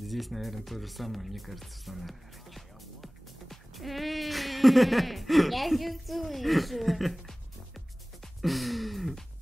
Здесь, наверное, то же самое, мне кажется, что она... Я все слышу.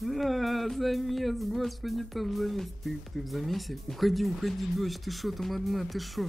А, замес, господи, там замес. Ты, ты в замесе? Уходи, уходи, дочь, ты шо там одна, ты шо?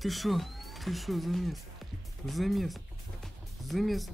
Ты шо? Ты шо, замес? Замес. Замес.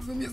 Замес.